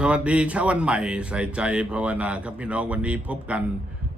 สวัสดีเช้าวันใหม่ใส่ใจภาวนาครับพี่น้องวันนี้พบกัน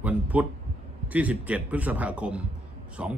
วันพุธที่ 17 พฤษภาคม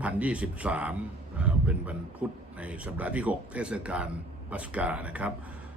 2023อ่าเป็นวันพุธในสัปดาห์ที่ 6 เทศกาลปัสกานะครับ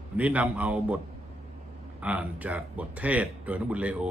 วันนี้นำเอาบทอ่านจากบทเทศโดยนบุญเลโอ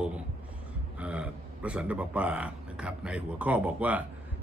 ประสันตปปานะครับในหัวข้อบอกว่า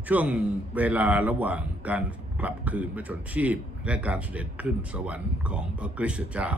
ช่วงเวลาระหว่างการกลับคืนพระชนชีพ และการเสด็จขึ้นสวรรค์ของพระคริสต์เจ้า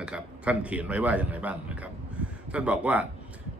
นะครับ ท่านเขียนไว้ว่าอย่างไรบ้างนะครับ ท่านบอกว่า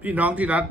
พี่น้องที่รัก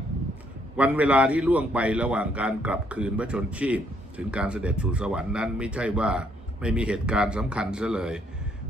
วันเวลาที่ล่วงไประหว่างการกลับคืนพระชนชีพ ถึงการเสด็จสู่สวรรค์นั้น ไม่ใช่ว่าไม่มีเหตุการณ์สำคัญซะเลย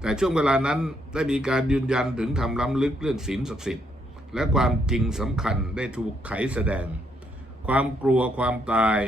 แต่ช่วงเวลานั้นได้มีการยืนยันถึงทำล้ำลึกเรื่องศีลศักดิ์สิทธิ์และความจริงสำคัญได้ถูกไขแสดง ความกลัวความตาย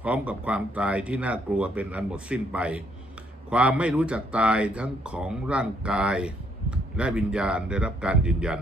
พร้อมกับความตายที่น่ากลัวเป็นอันหมดสิ้นไป ความไม่รู้จักตายทั้งของร่างกาย และวิญญาณได้รับการยืนยัน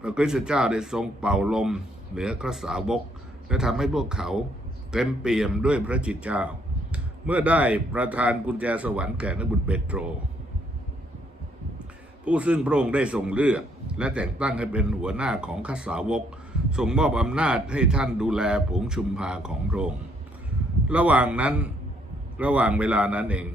พระคริสต์เจ้าได้ทรงเป่าลมเหนือพระสาวก และทำให้พวกเขาเต็มเปี่ยมด้วยพระจิตเจ้า เมื่อได้ประทานกุญแจสวรรค์แก่นักบุญเปโตร ผู้ซึ่งพระองค์ได้ทรงเลือกและแต่งตั้งให้เป็นหัวหน้าของข้าสาวกทรงมอบอำนาจให้ท่านดูแลผงชุมพาของพระองค์ ระหว่างนั้น ระหว่างเวลานั้นเอง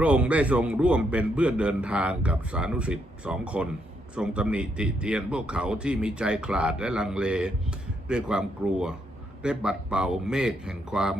พระองค์ได้ทรงร่วมเป็นเพื่อนเดินทางกับสานุสิทธิ์สองคน ทรงตำหนิติเตียนพวกเขาที่มีใจขลาดและลังเล ด้วยความกลัว ได้ปัดเป่าเมฆแห่งความ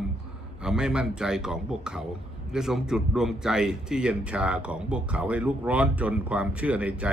ไม่มั่นใจของพวกเขา ได้ทรงจุดดวงใจที่เย็นชาของพวกเขาให้ลุกร้อนจนความเชื่อในใจ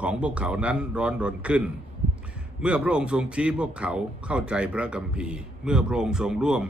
ของพวกเขานั้นร้อนรนขึ้น เมื่อพระองค์ทรงชี้พวกเขาเข้าใจพระกัมภีร์เมื่อพระองค์ทรงร่วม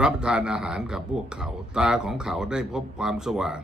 รับประทานอาหารกับพวกเขา ตาของเขาได้พบความสว่าง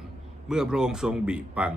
เมื่อพระองค์ทรงบีบปัง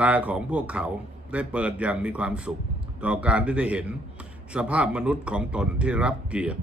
ตาของพวกเขาได้เปิดอย่างมีความสุข ต่อการที่ได้เห็นสภาพมนุษย์ของตนที่รับเกียรติ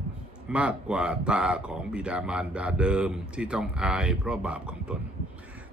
มากกว่าตาของบิดามารดาเดิมที่ต้องอายเพราะบาปของตน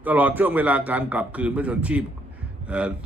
ตลอดช่วงเวลาการกลับคืนพระชนชีพ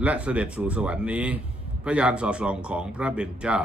และเสด็จสู่สวรรค์นี้ พระยานสอดส่องของพระเบญเจ้า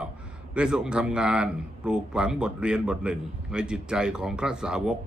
ได้ทรงทำงานปลูกฝังบทเรียนบทหนึ่งในจิตใจของพระสาวก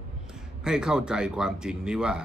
ให้เข้าใจความจริงนี้ว่า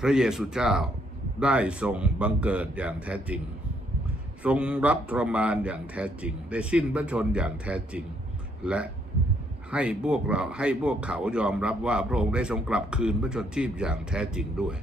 พระเยซูเจ้าได้ทรงบังเกิดอย่างแท้จริง ทรงรับทรมานอย่างแท้จริง ได้สิ้นพระชนอย่างแท้จริง และให้พวกเราให้พวกเขายอมรับว่าพระองค์ได้ทรงกลับคืนพระชนชีพอย่างแท้จริงด้วย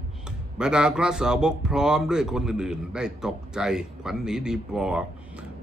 บรรดาพระสาวกพร้อมด้วยคนอื่นๆ ได้ตกใจขวัญหนีดีปอ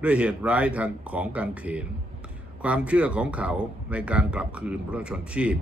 ด้วยเหตุร้ายทางของการเขน ความเชื่อของเขาในการกลับคืนพระชนชีพ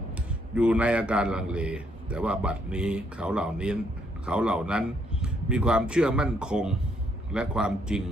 อยู่ในอาการลังเล แต่ว่าบัดนี้เขาเหล่านี้เขาเหล่านั้นมีความเชื่อมั่นคงและความจริง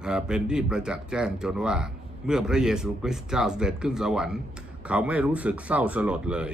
เอ่อเป็นที่ประจักษ์แจ้งจนว่า เมื่อพระเยซูคริสต์เจ้าเสด็จขึ้นสวรรค์ เขาไม่รู้สึกเศร้าสลดเลย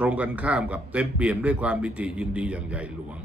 ตรงกันข้ามกับเต็มเปี่ยมด้วยความปิติยินดีอย่างใหญ่หลวง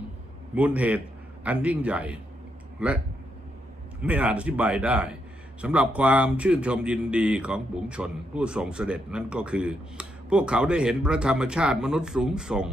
มูลเหตุอันยิ่งใหญ่ และไม่อาจอธิบายได้สำหรับความชื่นชมยินดีของฝูงชน ผู้ทรงเสด็จนั้นก็คือ พวกเขาได้เห็นพระธรรมชาติมนุษย์สูงส่ง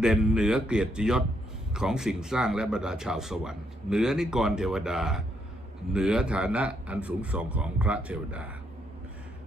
เด่นเหนือเกียรติยศของสิ่งสร้างและบรรดาชาวสวรรค์ เหนือนิกรเทวดา เหนือฐานะอันสูงส่งของพระเทวดา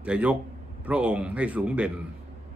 จะยกพระองค์ให้สูงเด่น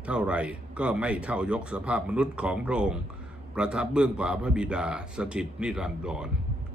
เท่าไรก็ไม่เท่ายกสภาพมนุษย์ของพระองค์ ประทับเบื้องขวาพระบิดาสถิตนิรันดร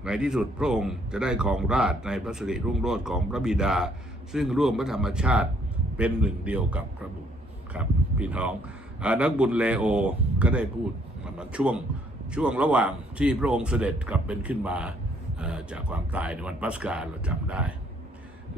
ในที่สุดพระองค์จะได้ครองราชในพระสิริรุ่งโรจน์ของพระบิดา ซึ่งร่วมพระธรรมชาติเป็นหนึ่งเดียวกับพระบุตรครับพี่น้องอนักบุญเลโอก็ได้พูดมาช่วงช่วงระหว่างที่พระองค์เสด็จกลับเป็นขึ้นมาจากความตายในวันปัสกาเราจำได้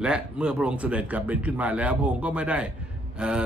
และเมื่อพระองค์เสด็จกลับเป็นขึ้นมาแล้วพระองค์ก็ไม่ได้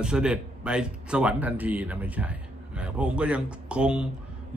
เสด็จไปสวรรค์ทันทีนะไม่ใช่เพระองค์ก็ยังคง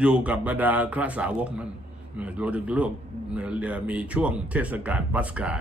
อยู่กับบรรดาพระสาวกนั้นเอ่อโดยถึงเรื่องมีช่วงเทศกาลปัสกา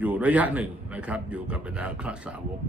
อยู่ระยะหนึ่งนะครับ อยู่กับบรรดาพระสาวก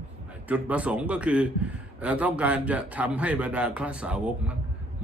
จุดประสงค์ก็คืออต้องการจะทำให้บรรดาพระสาวกนั้น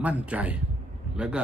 มั่นใจ แล้วก็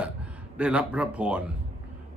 ได้รับพระพร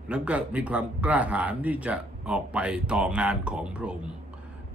แล้วก็มีความกล้าหาญที่จะออกไปต่องานของพระองค์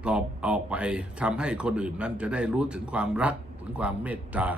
ตอบออกไปทำให้คนอื่นนั้นจะได้รู้ถึงความรักถึงความเมตตา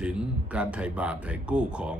ถึงการไถ่บาปไถ่กู้ของ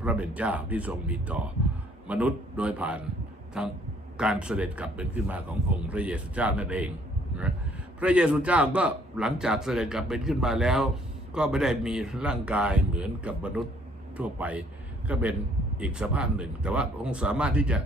พระเป็นเจ้าที่ทรงมีต่อมนุษย์โดยผ่านทางการเสด็จกลับเป็นขึ้นมาขององค์พระเยซูเจ้านั่นเองนะพระเยซูเจ้าก็หลังจากเสด็จกลับเป็นขึ้นมาแล้ว ก็ไม่ได้มีร่างกายเหมือนกับมนุษย์ทั่วไป ก็เป็นอีกสภาพหนึ่ง แต่ว่าองค์สามารถที่จะ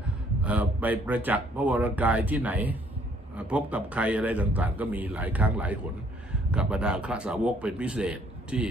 ไปประจักษ์พระวรากายที่ไหน พบกับใครอะไรต่างๆ ก็มีหลายครั้งหลายหนกับบรรดาคระสาวกเป็นพิเศษที่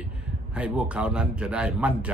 ให้พวกเขานั้นจะได้มั่นใจ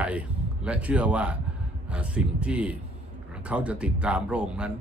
และเชื่อว่าสิ่งที่เขาจะติดตามพระองค์นั้น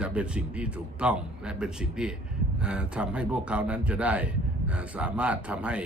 จะเป็นสิ่งที่ถูกต้อง และเป็นสิ่งที่ทำให้พวกเขานั้นจะได้สามารถทำให้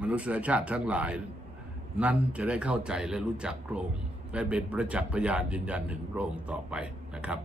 มนุษยชาติทั้งหลายนั้นจะได้เข้าใจและรู้จักพรงและเป็นประจักษ์พยานยืนยันถึงพรงต่อไปนะครับ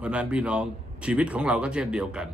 เพราะนั้นพี่น้องชีวิตของเราก็เช่นเดียวกัน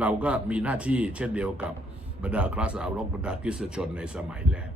เราก็มีหน้าที่เช่นเดียวกับบรรดาคราสาวรกบรรดาคริสชนในสมัยแรก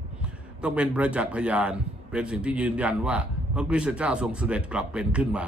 ต้องเป็นประจักษ์พยานเป็นสิ่งที่ยืนยันว่าพระคริสตเจ้าทรงเสด็จกลับเป็นขึ้นมา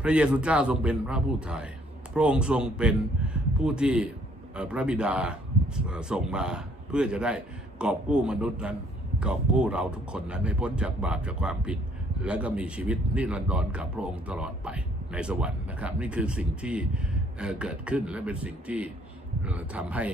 พระเยซูเจ้าทรงเป็นพระผู้ไถ่พระองค์ทรงเป็นผู้ที่พระบิดาส่งมาเพื่อจะได้กอบกู้มนุษย์นั้นกอบกู้เราทุกคนนั้นให้พ้นจากบาปจากความผิด และก็มีชีวิตนิรันดรกับพระองค์ตลอดไป ในสวรรค์นะครับ นี่คือสิ่งที่เเกิดขึ้นและเป็นสิ่งที่ทำให้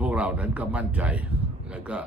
พวกเรานั้นก็มั่นใจ และก็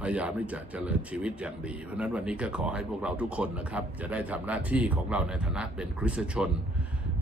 พยายามที่จะเจริญชีวิตอย่างดี เพราะฉะนั้นวันนี้ก็ขอให้พวกเราทุกคนนะครับ จะได้ทำหน้าที่ของเราในฐานะเป็นคริสตชน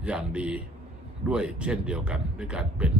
อย่างดีด้วยเช่นเดียวกัน ด้วยการเป็น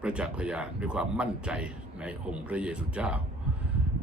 ประจักษ์พยานด้วยความมั่นใจในองค์พระเยซูเจ้า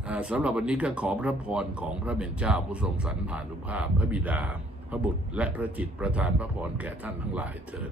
อ่าสำหรับวันนี้ก็ขอพระพรของพระเบญเจ้าผู้ทรงสรรผ่านุภาพพระบิดา พระบุตรและพระจิตประทานพระพรแก่ท่านทั้งหลายเถิด